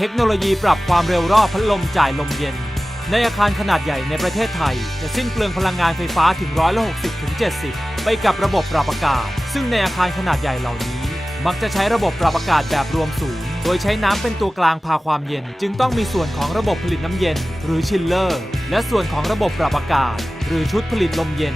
เทคโนโลยีปรับความเร็วรอบพัดลมจ่ายลมเย็น ในอาคารขนาดใหญ่ในประเทศไทย จะสิ้นเปลืองพลังงานไฟฟ้าถึงร้อยละ60ถึง70 ไปกับระบบปรับอากาศ ซึ่งในอาคารขนาดใหญ่เหล่านี้ มักจะใช้ระบบปรับอากาศแบบรวมสูง โดยใช้น้ำเป็นตัวกลางพาความเย็น จึงต้องมีส่วนของระบบผลิตน้ำเย็น หรือชิลเลอร์ และส่วนของระบบปรับอากาศ หรือชุดผลิตลมเย็น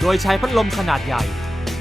โดยใช้พัดลมขนาดใหญ่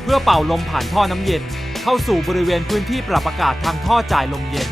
เพื่อเป่าลมผ่านท่อน้ำเย็น เข้าสู่บริเวณพื้นที่ปรับอากาศทางท่อจ่ายลมเย็น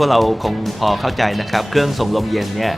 วกเราคงพอเข้าใจนะครับ เครื่องส่งลมเย็นเนี่ย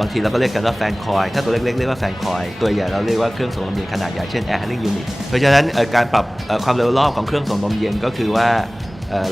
บางทีเราก็เรียกกันว่าแฟนคอย ถ้าตัวเล็กๆเรียกว่าแฟนคอย ตัวใหญ่เราเรียกว่าเครื่องส่งลมเย็นขนาดใหญ่เช่น air handling unit เพราะฉะนั้นการปรับความเร็วรอบของเครื่องส่งลมเย็นก็คือว่า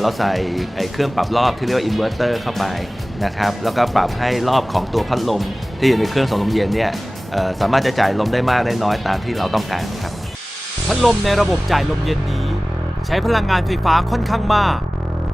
เราใส่เครื่องปรับรอบที่เรียกว่าอินเวอร์เตอร์เข้าไปนะครับ แล้วก็ปรับให้รอบของตัวพัดลม ที่อยู่ในเครื่องส่งลมเย็นเนี่ยสามารถจะจ่ายลมได้มากได้น้อยตามที่เราต้องการครับ พัดลมในระบบจ่ายลมเย็นนี้ ใช้พลังงานไฟฟ้าค่อนข้างมาก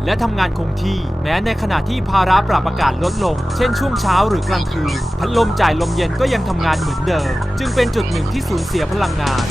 และทำงานคงที่ แม้ในขณะที่ภาระปรับอากาศลดลง เช่นช่วงเช้าหรือกลางคืน พัดลมจ่ายลมเย็นก็ยังทำงานเหมือนเดิม จึงเป็นจุดหนึ่งที่สูญเสียพลังงาน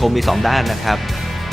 คงมี 2 ด้านนะครับ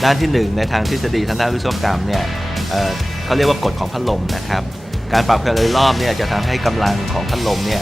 ด้านที่ 1 ในทางทฤษฎีทางด้านวิศวกรรมเนี่ยเอ่อเขาเรียกว่ากฎของพัดลมนะครับ การปรับความเร็วรอบเนี่ยจะทำให้กำลังของพัดลมเนี่ย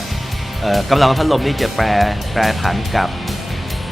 เอ่อกำลังของพัดลมนี่จะแปรแปรผันกับ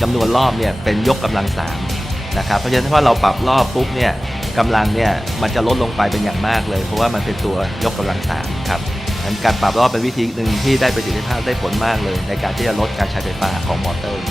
จำนวนรอบเนี่ยเป็นยกกำลัง3 นะครับ เพราะฉะนั้นถ้าเราปรับรอบปุ๊บเนี่ยกำลังเนี่ยมันจะลดลงไปเป็นอย่างมากเลย เพราะว่ามันเป็นตัวยกกำลัง3ครับงั้นการปรับรอบเป็นวิธีหนึ่งที่ได้ประสิทธิภาพได้ผลมากเลย ในการที่จะลดการใช้ไฟฟ้าของมอเตอร์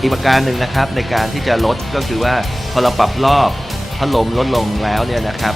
อีกประการหนึ่งนะครับในการที่จะลดก็คือว่าพอเราปรับรอบพัดลมลดลงแล้วเนี่ยนะครับ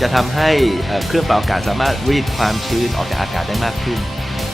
จะทำให้เครื่องปรับอากาศสามารถรีดความชื้นออกจากอากาศได้มากขึ้น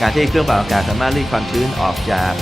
การที่เครื่องปรับอากาศสามารถรีดความชื้นออกจาก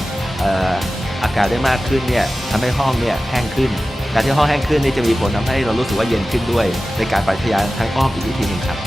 อากาศได้มากขึ้นเนี่ยทำให้ห้องเนี่ยแห้งขึ้น การที่ห้องแห้งขึ้นนี่จะมีผลทำให้เรารู้สึกว่าเย็นขึ้นด้วย ในการปฏิกิริยาทางอ้อมอีกวิธีหนึ่งครับ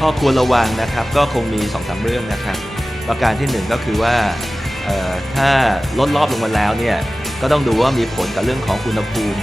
ข้อควรระวังนะครับก็คงมี2อสเรื่องนะครับ ประการที่ 1 ก็คือว่าถ้าลดรอบลงมาแล้วเนี่ยก็ต้องดูว่ามีผลกับเรื่องของอุณหภูมิ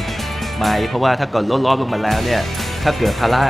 ไหมเพราะว่าถ้าเกิดลดรอบลงมาแล้วเนี่ยถ้าเกิดภาระ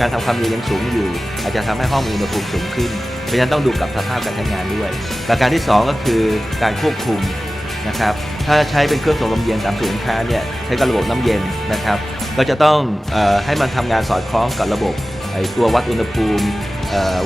การทำความเย็นยังสูงอยู่ อาจจะทำให้ห้องมีอุณหภูมิสูงขึ้น เพราะฉะนั้นต้องดูกับสภาพการใช้งานด้วย ประการที่ 2 ก็คือการควบคุมนะครับ ถ้าใช้เป็นเครื่องส่งลมเย็นตามศูนย์ค้าเนี่ยใช้กับระบบน้ำเย็นนะครับ ก็จะต้องออให้มันทำงานสอดคล้องกับระบบตัววัดอุณหภูมิ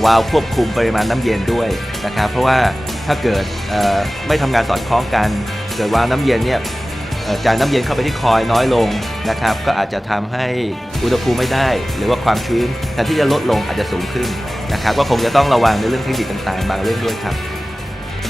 วาล์วควบคุมปริมาณน้ำเย็นด้วยนะครับ เพราะว่าถ้าเกิดไม่ทำงานสอดคล้องกัน เกิดวาล์วน้ำเย็นเนี่ยจ่ายน้ำเย็นเข้าไปที่คอยล์น้อยลงนะครับ ก็อาจจะทำให้อุณหภูมิไม่ได้ หรือว่าความชื้นแทนที่จะลดลงอาจจะสูงขึ้น นะครับก็คงจะต้องระวังในเรื่องเทคนิคต่างๆ บางเรื่องด้วยครับ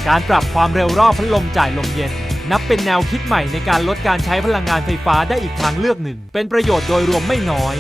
การปรับความเร็วรอบพัดลมจ่ายลมเย็น นับเป็นแนวคิดใหม่ในการลดการใช้พลังงานไฟฟ้าได้อีกทางเลือกหนึ่ง เป็นประโยชน์โดยรวมไม่น้อย